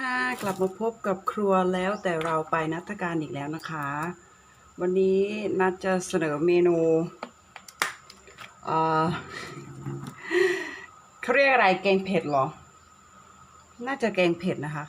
ค่ะกลับมาพบกับครัวแล้วแต่เราไปนัทการอีกแล้วนะคะ วันนี้นัดจะเสนอเมนูเอ่อเขาเรียกอะไรแกงเผ็ดหรอ น่าจะแกงเผ็ดนะคะ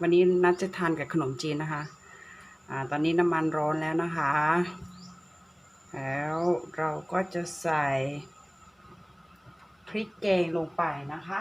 วันนี้นัดจะทานกับขนมจีนนะคะอ่าตอนนี้น้ำมันร้อนแล้วนะคะ แล้วเราก็จะใส่พริกแกงลงไปนะคะ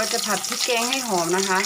เราจะผัดพริกแกงให้หอมนะคะ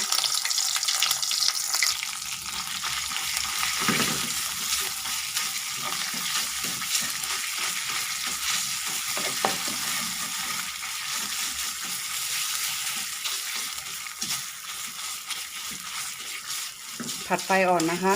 ผัดไฟอ่อนนะคะ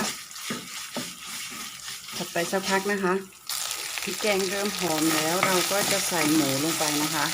ผัดไปสักพักนะคะพริกแกงเริ่มหอมแล้วเราก็จะใส่หมูลงไปนะคะ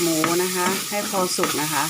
หมูนะคะ ให้พอสุกนะคะ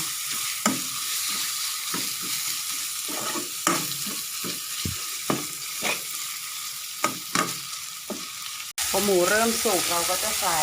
พอหมูเริ่มสุกเราก็จะใส่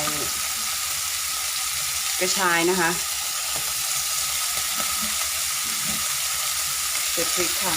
กระชายนะคะเสร็จพริกค่ะ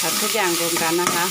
ผัดทุกอย่างรวมกันนะคะ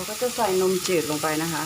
เราก็จะใส่นมจืดลงไปนะคะ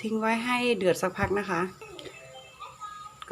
ทิ้งไว้ให้เดือดสักพักนะคะ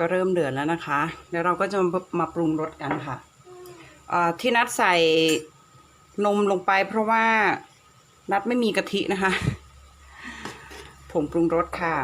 ก็เริ่มเดือดแล้วนะคะแล้วเราก็จะมาปรุงรสกันค่ะที่นัดใส่นมลงไปเพราะว่านัดไม่มีกะทินะคะผงปรุงรสค่ะ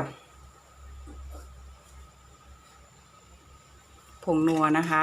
ผงนัวนะคะ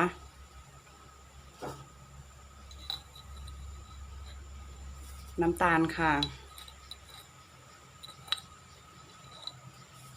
น้ำตาลค่ะ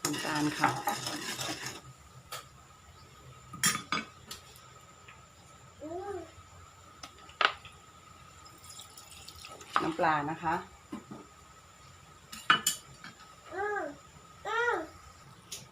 น้ำตาลค่ะ ปลานะคะ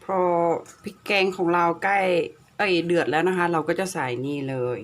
พอพริกแกงของเราใกล้ เอ้ยเดือดแล้วนะคะ เราก็จะใส่นี่เลย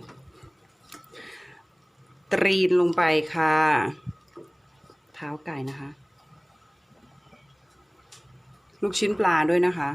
ตรีนลงไปค่ะ เท้าไก่นะคะ ลูกชิ้นปลาด้วยนะคะ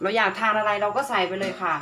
เราอยากทานอะไรเราก็ใส่ไปเลยค่ะ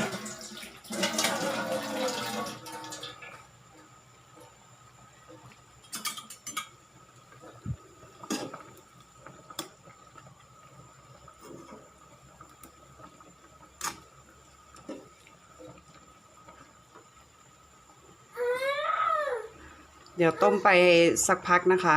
เดี๋ยวต้มไปสักพักนะคะ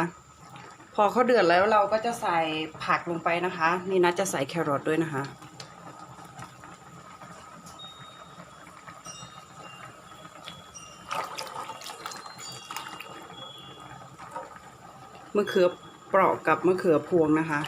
พอเขาเดือดแล้วเราก็จะใส่ผักลงไปนะคะ นี่นะจะใส่แครอทด้วยนะคะ มะเขือเปราะกับมะเขือพวงนะคะ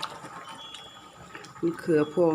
มะเขือพวง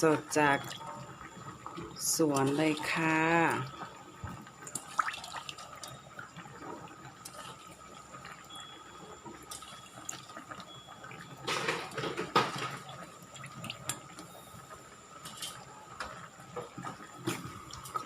สดๆจากสวนเลยค่ะ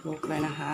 ลุกเลยนะคะ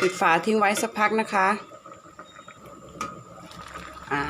ปิดฝาทิ้งไว้สักพักนะคะ อ่า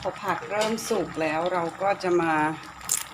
พอผักเริ่มสุกแล้วเราก็จะมา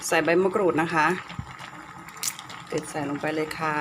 ใส่ใบมะกรูดนะคะ เด็ดใส่ลงไปเลยค่ะ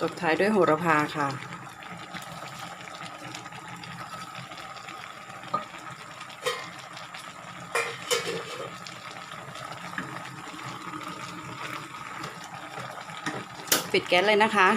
ตบท้ายด้วยโหระพาค่ะปิดแก๊สเลยนะคะ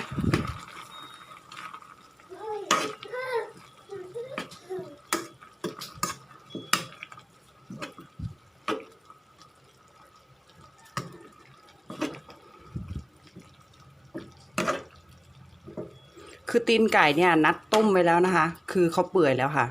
คือตีนไก่เนี่ย นัดต้มไว้แล้วนะคะ คือเขาเปื่อยแล้วค่ะ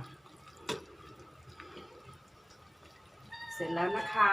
เสร็จแล้วนะคะ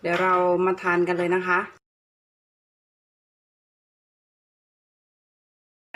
เดี๋ยวเรามาทานกันเลยนะคะ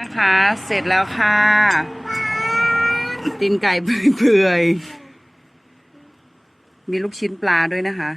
นะคะ เสร็จแล้วค่ะ ตีนไก่เปื่อยๆ มีลูกชิ้นปลาด้วยนะคะ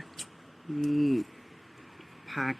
นี่ผัก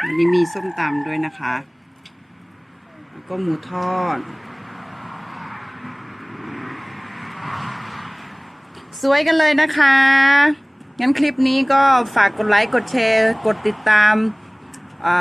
อันนี้มีส้มตำด้วยนะคะ แล้วก็หมูทอด สวยกันเลยนะคะ งั้นคลิปนี้ก็ฝากกดไลค์ กดแชร์ กดติดตามา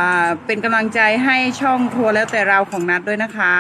เป็นกำลังใจให้ช่องครัวแล้วแต่เราของนัดด้วยนะคะ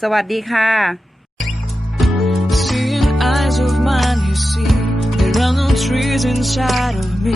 สวัสดีค่ะ inside of me.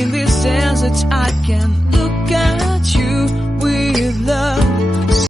In this desert, I can look at you.